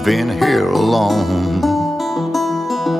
I've been here alone.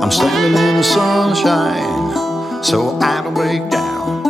I'm standing in the sunshine so I don't break down.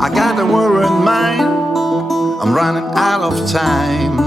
I got a worry in mind, I'm running out of time.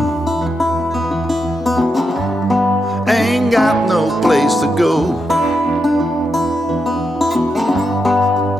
Ain't got no place to go.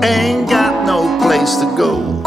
Ain't got no place to go.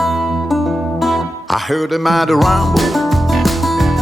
I heard a mighty rumble,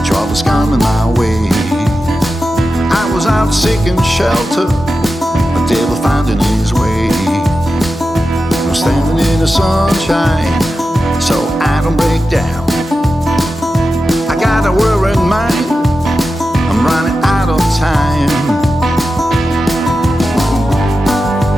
trouble's coming my way. Was out seeking shelter, the devil finding his way. I'm standing in the sunshine, so I don't break down. I got a worry in mind, I'm running out of time.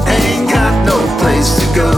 Ain't got no place to go.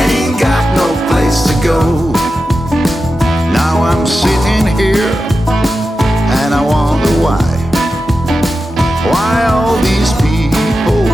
Ain't got no place to go. Now I'm sitting here Why all these people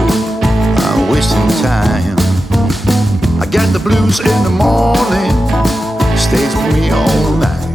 are wasting time. I got the blues in the morning, stays with me all night.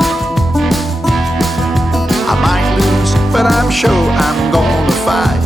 I might lose, but I'm sure I'm gonna fight.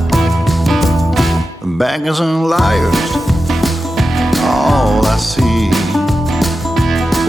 Beggars and liars, all I see.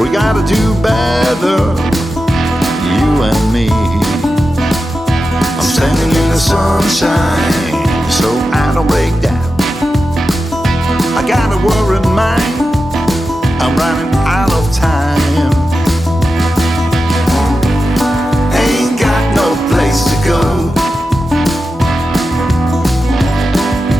We gotta do better, you and me. Standing in the sunshine, so I don't break down. I got a worry in mind,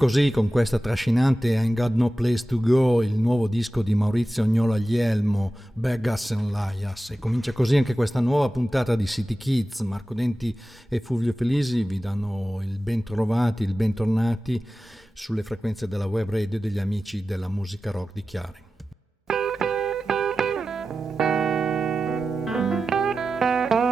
così con questa trascinante Ain't Got No Place to Go, il nuovo disco di Maurizio Agnola Aglielmo, Beggars and Liars. E comincia così anche questa nuova puntata di City Kids. Marco Denti e Fulvio Felisi vi danno il bentrovati, il bentornati sulle frequenze della web radio degli amici della musica rock di Chiari.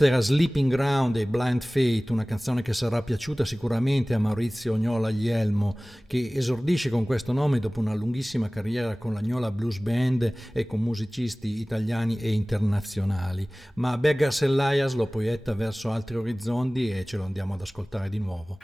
Questa era Sleeping Ground e Blind Fate, una canzone che sarà piaciuta sicuramente a Maurizio Ognola Ielmo, che esordisce con questo nome dopo una lunghissima carriera con la Gnola Blues Band e con musicisti italiani e internazionali. Ma Beggars Elias lo proietta verso altri orizzonti e ce lo andiamo ad ascoltare di nuovo.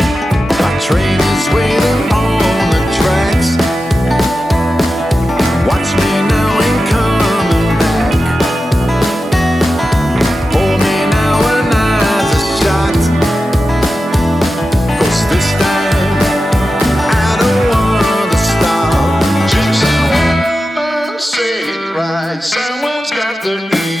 right. Someone's got the news.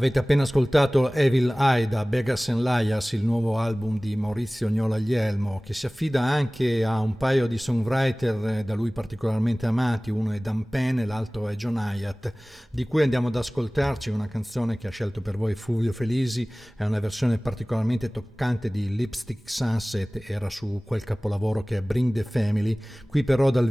Avete appena ascoltato Evil Eye da Begas and Lias, il nuovo album di Maurizio Gnola Aglielmo, che si affida anche a un paio di songwriter eh, da lui particolarmente amati, uno è Dan Penn e l'altro è John Hyatt, di cui andiamo ad ascoltarci una canzone che ha scelto per voi Fulvio Felisi, è una versione particolarmente toccante di Lipstick Sunset, era su quel capolavoro che è Bring the Family, qui però dal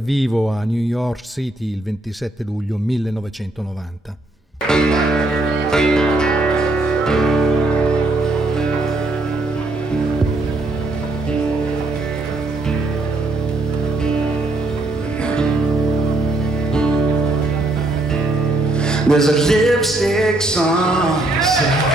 vivo a New York City il 27 luglio 1990. There's a lipstick sunset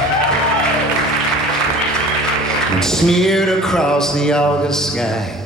smeared across the August sky.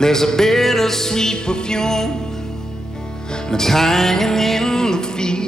There's a bittersweet perfume that's hanging in the fields.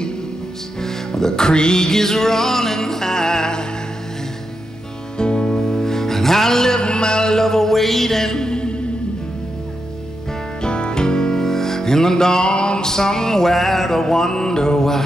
The creek is running high, and I left my lover waiting in the dawn somewhere to wonder why.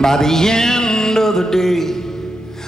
By the end of the day,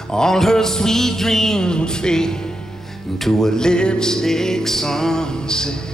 all her sweet dreams would fade into a lipstick sunset.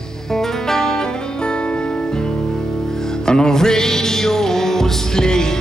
And the radio was playing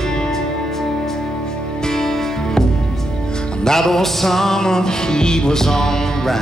And that old summer heat was on right.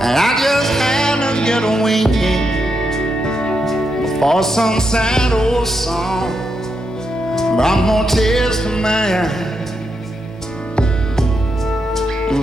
And I just had to get a away Before some sad old song more tears to my eyes.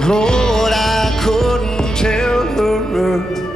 Lord, I couldn't tell her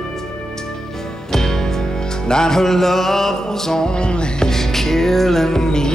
that her love was only killing me.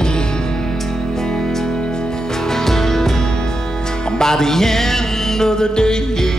By the end of the day,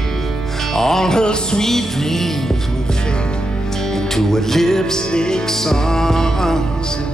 all her sweet dreams would fade into a lipstick sunset.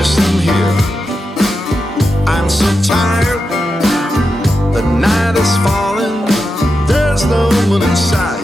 listen here. I'm so tired. The night is falling. There's no one inside.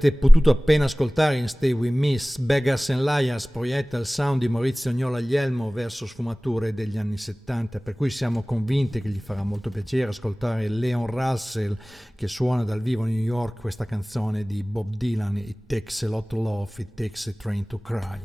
Avete potuto appena ascoltare in Stay With Miss, Beggars and Liars proietta il sound di Maurizio Gnola Guglielmo verso sfumature degli anni 70, per cui siamo convinti che gli farà molto piacere ascoltare Leon Russell che suona dal vivo a New York questa canzone di Bob Dylan, It Takes a Lot to Love, It Takes a Train to Cry.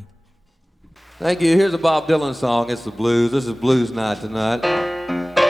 Thank you. Here's a Bob Dylan song. It's the blues. This is Blues Night tonight.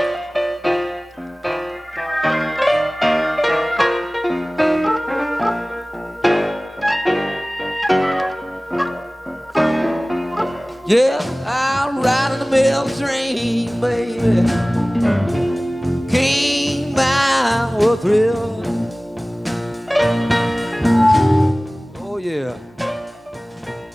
Yeah.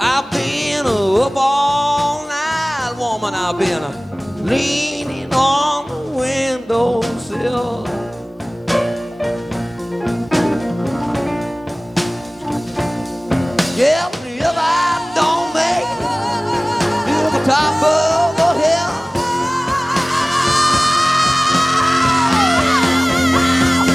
I've been up all night, woman. I've been leaning on the windowsill.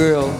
Girl,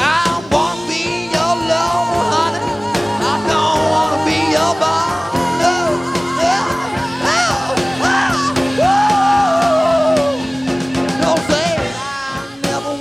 I wanna be your lover, honey. I don't wanna be your boss. No, no, no, no. Don't say I never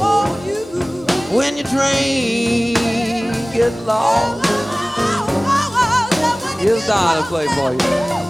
want you. When your train lost, here's to play for you.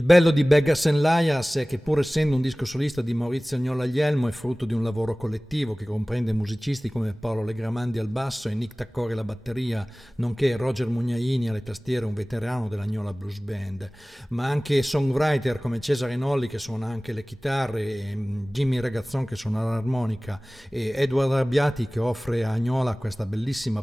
Il bello di Beggars and Liars è che pur essendo un disco solista di Maurizio Agnola Aglielmo è frutto di un lavoro collettivo che comprende musicisti come Paolo Legramandi al basso e Nick Taccori alla batteria, nonché Roger Mugnaini alle tastiere, un veterano dell'Agnola Blues Band, ma anche songwriter come Cesare Nolli che suona anche le chitarre, mm, Jimmy Ragazzon che suona l'armonica e Edward Arbiati che offre a Agnola questa bellissima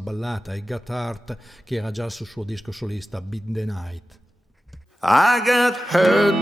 ballata e Got Heart che era già sul suo disco solista Beat the Night. I got hurt.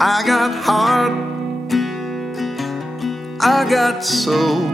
I got heart. I got soul.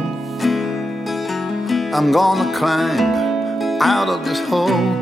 I'm gonna climb out of this hole.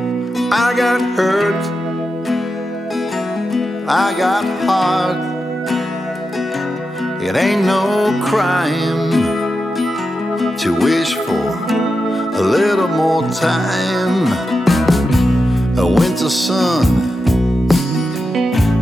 I got hurt. I got heart. It ain't no crime to wish for a little more time a winter sun.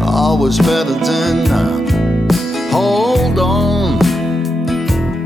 Always better than uh, hold on.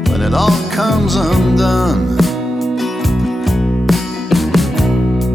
When it all comes undone.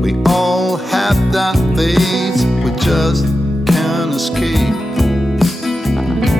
We all have that phase we just can't escape.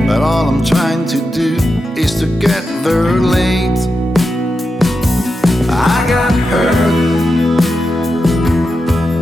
But all i'm trying to do is to get there late. I got hurt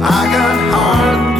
I got heart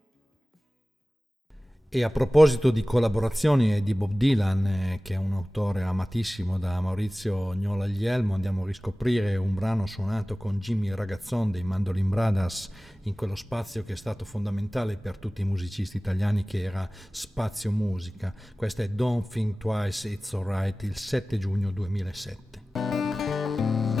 E a proposito di collaborazioni e di Bob Dylan, eh, che è un autore amatissimo da Maurizio Gnola Guglielmo, andiamo a riscoprire un brano suonato con Jimmy Ragazzon dei Mandolin Brothers in quello spazio che è stato fondamentale per tutti i musicisti italiani che era Spazio Musica. Questa è Don't Think Twice, It's Alright, il 7 giugno 2007.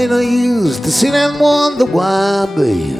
Ain't no use to sit and wonder why, baby.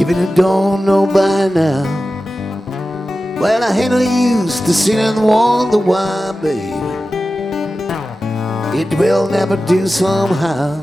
Even you don't know by now. Well, I ain't no use to sit and wonder why, baby. It will never do somehow.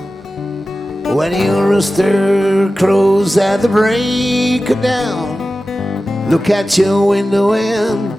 When your rooster crows at the break of dawn, look at your window and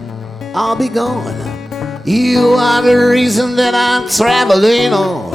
I'll be gone. You are the reason that I'm traveling on.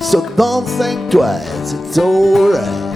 So don't think twice, it's alright.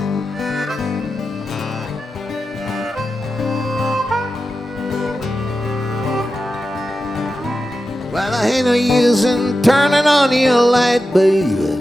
Well, I ain't no use in turning on your light, baby.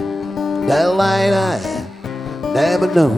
That light I never know.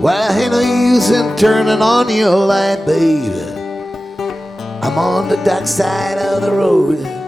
Well, I ain't no use in turning on your light, baby. I'm on the dark side of the road.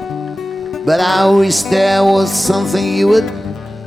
But I wish there was something you would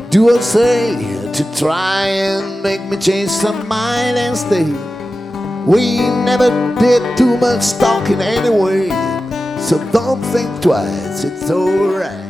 do or say to try and make me change some mind and stay. We never did too much talking anyway. So don't think twice, it's alright.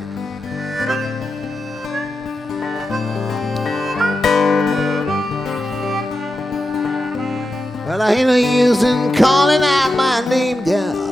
Well, I no use in calling out my name, gal.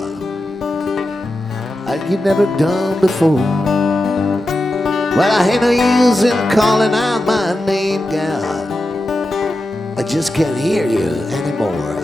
You've never done before. Well, I ain't no use in calling out my name, God. I just can't hear you anymore.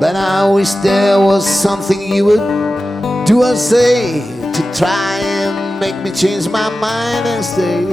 But I wish there was something you would do or say to try and make me change my mind and stay.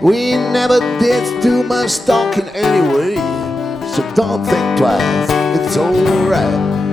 We never did too much talking anyway, so don't think twice, it's alright.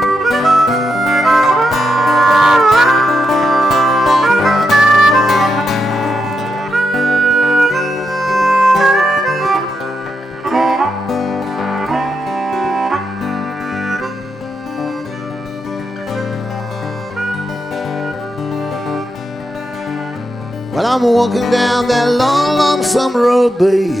Lonesome road, baby,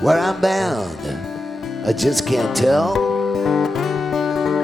where I'm bound. I just can't tell.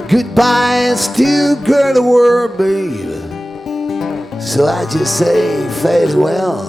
Goodbye too good a word, baby. So I just say farewell.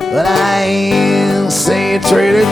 But I ain't say you treated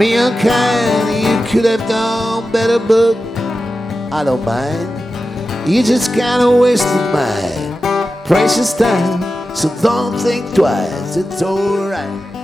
me unkind. You could have done better, but I don't mind. You just kinda wasted my precious time. So don't think twice, it's alright.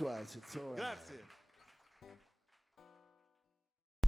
It's alright.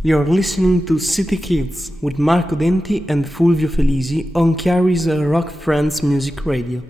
You're listening to CityKidz with Marco Denti and Fulvio Felisi on Chiari's Rock Friends Music Radio.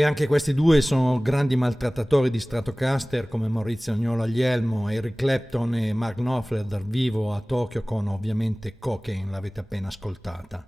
E anche questi due sono grandi maltrattatori di Stratocaster come Maurizio Agnolo Aglielmo, Eric Clapton e Mark Knopfler dal vivo a Tokyo con ovviamente Cocaine, l'avete appena ascoltata.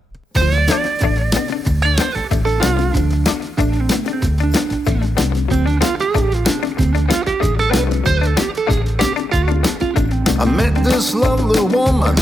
I met this lovely woman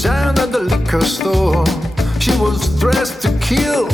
down at the liquor store. She was dressed to kill.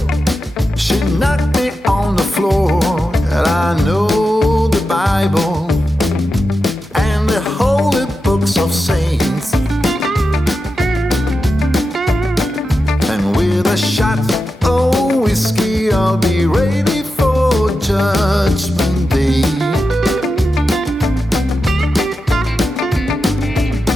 She knocked me on the floor.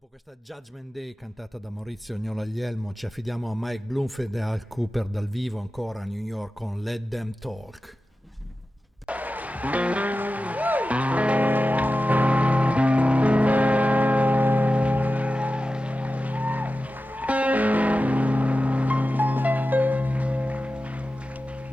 Dopo questa Judgment Day cantata da Maurizio Ognola Aglielmo, ci affidiamo a Mike Bloomfield e Al Cooper dal vivo ancora a New York con Let Them Talk.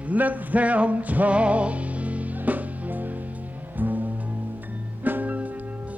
Let them talk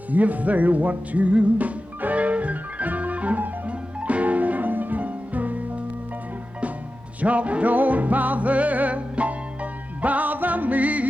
if they want to. Talk don't bother, bother me.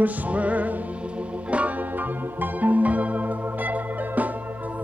whisper.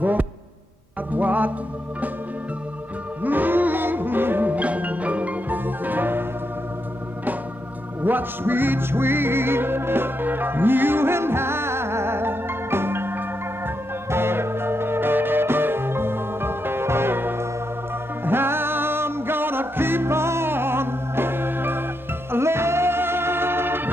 What? what? Mmm. What's between you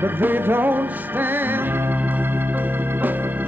but they don't stand.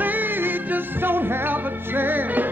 They just don't have a chance.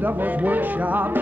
Devil's Workshop.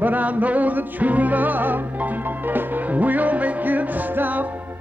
But I know the true love will make it stop.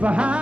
For how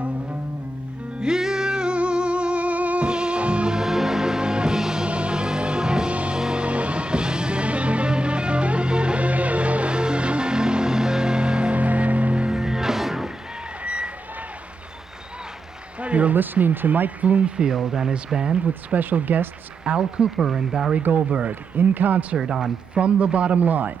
listening to Mike Bloomfield and his band with special guests Al Kooper and Barry Goldberg in concert on From the Bottom Line.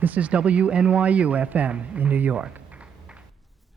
This is WNYU FM in New York.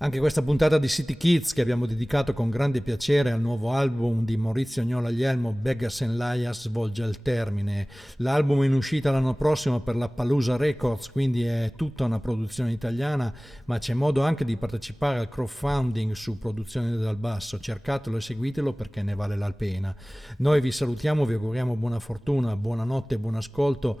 Anche questa puntata di City Kids che abbiamo dedicato con grande piacere al nuovo album di Maurizio Agnola Aglielmo, Beggars and Liars, volge al termine. L'album è in uscita l'anno prossimo per la Palusa Records, quindi è tutta una produzione italiana, ma c'è modo anche di partecipare al crowdfunding su Produzione dal Basso. Cercatelo e seguitelo perché ne vale la pena. Noi vi salutiamo, vi auguriamo buona fortuna, buonanotte e buon ascolto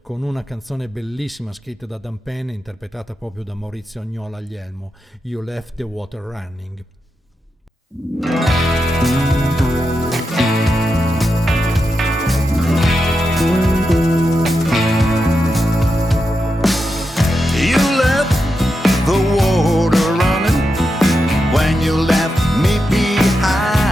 con una canzone bellissima scritta da Dan Penn e interpretata proprio da Maurizio Agnola Aglielmo. You left the water running.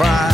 Cry.